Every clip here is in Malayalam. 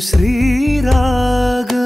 ശ്രീരാഗം.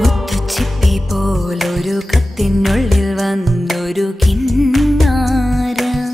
മുത്തുച്ചിപ്പി പോലൊരു കത്തിനുള്ളിൽ വന്നൊരു കിന്നാരം.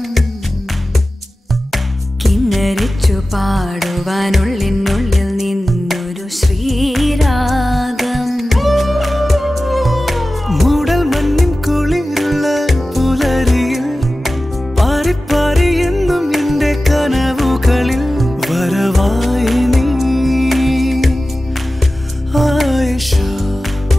കിന്നരിച്ചു പാടുവാനുള്ള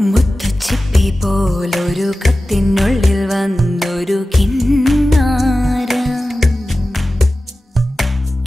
മുത്തച്ചിപ്പി പോലൊരു കത്തിനുള്ളിൽ വന്നൊരു കിന്നാര.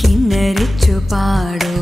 കിന്നരിച്ചു പാടും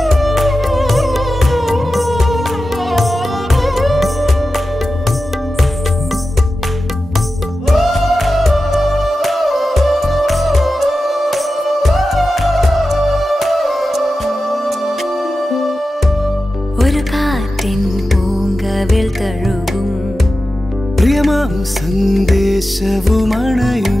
ആത്മാം സന്ദേശവുമണയും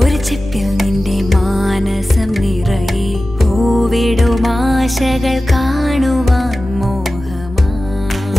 ഒരു ചെപ്പിൽ നിന്റെ മാനസം നിറയെ പൂവിടും ആശകൾ കാണുവാൻ മോഹമാ.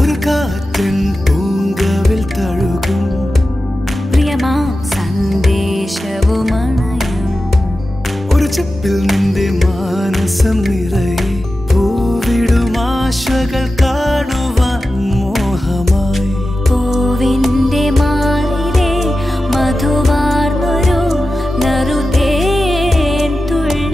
ഒരു കാറ്റും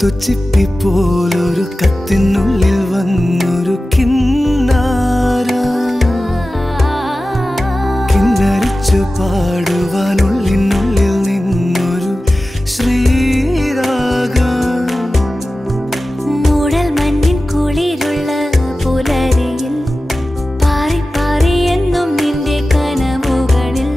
തുച്ചിപ്പി പോലൊരു കത്തിനുള്ളിൽ വന്നൊരു കിന്ന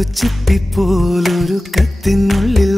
കത്തുച്ചിപ്പി കത്തിനുള്ളിൽ